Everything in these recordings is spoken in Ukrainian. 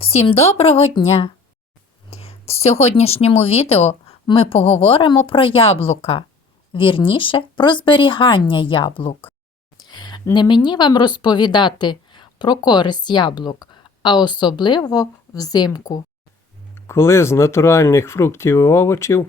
Всім доброго дня! В сьогоднішньому відео ми поговоримо про яблука, вірніше про зберігання яблук. Не мені вам розповідати про користь яблук, а особливо взимку. Коли з натуральних фруктів і овочів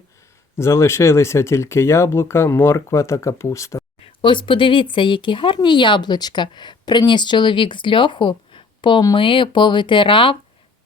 залишилися тільки яблука, морква та капуста. Ось подивіться, які гарні яблучка приніс чоловік з льоху, помив, повитирав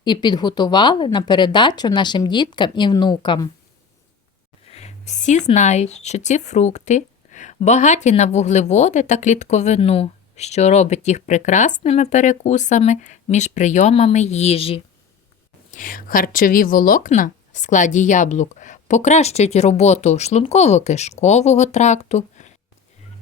і підготували на передачу нашим діткам і внукам. Всі знають, що ці фрукти багаті на вуглеводи та клітковину, що робить їх прекрасними перекусами між прийомами їжі. Харчові волокна в складі яблук покращують роботу шлунково-кишкового тракту,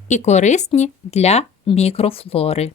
і корисні для мікрофлори.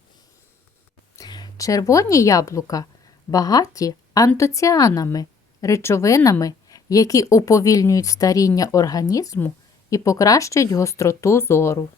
Червоні яблука багаті антоціанами, речовинами, які уповільнюють старіння організму і покращують гостроту зору.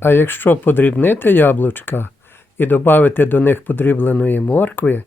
А якщо подрібнити яблучка і додати до них подрібленої моркви,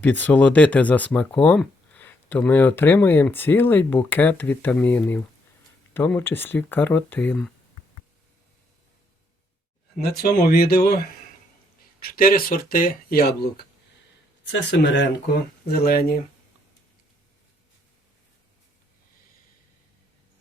підсолодити за смаком, то ми отримаємо цілий букет вітамінів, в тому числі каротин. На цьому відео чотири сорти яблук. Це Семеренко зелені.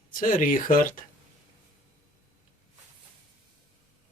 Це Ріхард.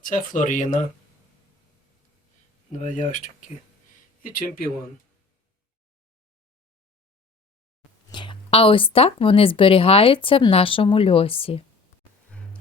Це Флоріна. Два ящики. І чемпіон. А ось так вони зберігаються в нашому льосі.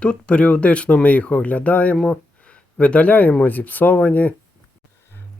Тут періодично ми їх оглядаємо, видаляємо зіпсовані,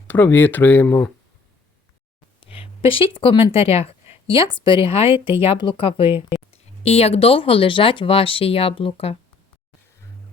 провітрюємо. Пишіть в коментарях, як зберігаєте яблука ви і як довго лежать ваші яблука.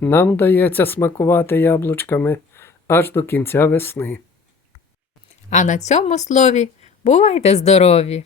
Нам дається смакувати яблучками аж до кінця весни. А на цьому слові бувайте здорові!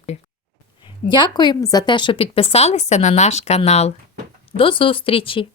Дякуємо за те, що підписалися на наш канал. До зустрічі!